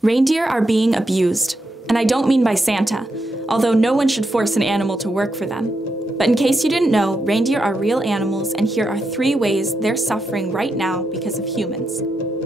Reindeer are being abused, and I don't mean by Santa, although no one should force an animal to work for them. But in case you didn't know, reindeer are real animals, and here are three ways they're suffering right now because of humans.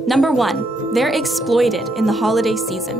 Number one, they're exploited in the holiday season.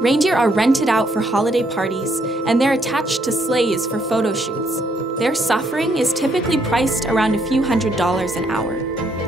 Reindeer are rented out for holiday parties, and they're attached to sleighs for photo shoots. Their suffering is typically priced around a few hundred dollars an hour.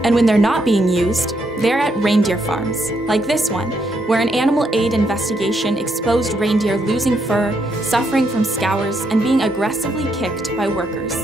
And when they're not being used, they're at reindeer farms, like this one, where an animal aid investigation exposed reindeer losing fur, suffering from scours, and being aggressively kicked by workers.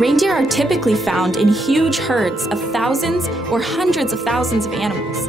Reindeer are typically found in huge herds of thousands or hundreds of thousands of animals.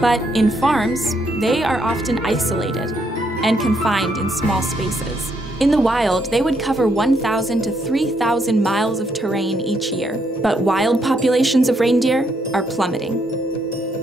But in farms, they are often isolated and confined in small spaces. In the wild, they would cover 1,000 to 3,000 miles of terrain each year, but wild populations of reindeer are plummeting.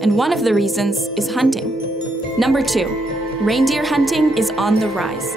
And one of the reasons is hunting. Number two, reindeer hunting is on the rise.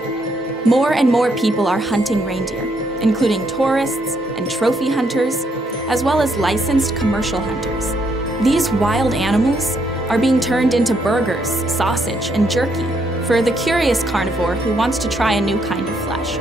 More and more people are hunting reindeer, including tourists and trophy hunters, as well as licensed commercial hunters. These wild animals are being turned into burgers, sausage, and jerky for the curious carnivore who wants to try a new kind of flesh.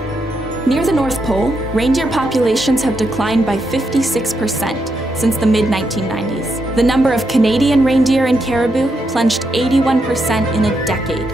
Near the North Pole, reindeer populations have declined by 56% since the mid 1990s. The number of Canadian reindeer and caribou plunged 81% in a decade.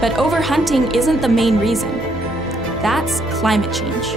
But overhunting isn't the main reason. That's climate change.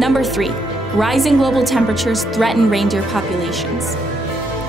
Number three, rising global temperatures threaten reindeer populations.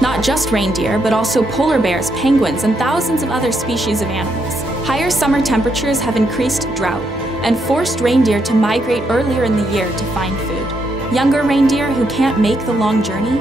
Not just reindeer, but also polar bears, penguins, and thousands of other species of animals. Higher summer temperatures have increased drought and forced reindeer to migrate earlier in the year to find food. Younger reindeer who can't make the long journey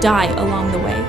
die along the way.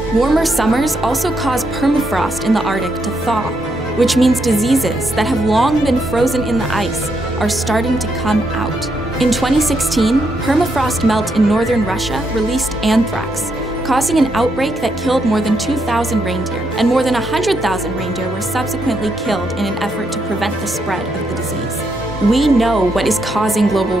Warmer summers also cause permafrost in the Arctic to thaw, which means diseases that have long been frozen in the ice are starting to come out. In 2016, permafrost melt in northern Russia released anthrax, causing an outbreak that killed more than 2,000 reindeer, and more than 100,000 reindeer were subsequently killed in an effort to prevent the spread of the disease. We know what is causing global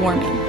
warming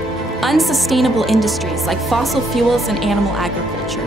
unsustainable industries like fossil fuels and animal agriculture.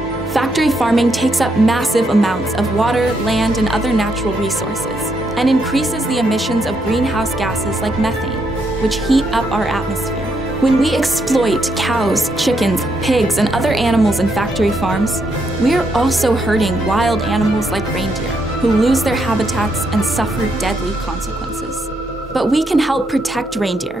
Factory farming takes up massive amounts of water, land, and other natural resources, and increases the emissions of greenhouse gases like methane, which heat up our atmosphere. When we exploit cows, chickens, pigs, and other animals in factory farms, we are also hurting wild animals like reindeer, who lose their habitats and suffer deadly consequences. But we can help protect reindeer,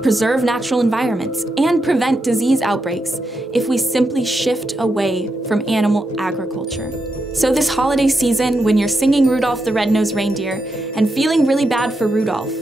preserve natural environments, and prevent disease outbreaks if we simply shift away from animal agriculture. So, this holiday season, when you're singing Rudolph the Red-Nosed Reindeer and feeling really bad for Rudolph,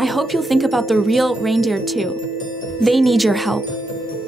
I hope you'll think about the real reindeer too they need your help.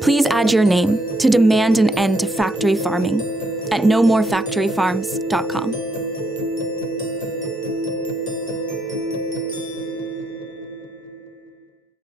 Please add your name to demand an end to factory farming at nomorefactoryfarms.com.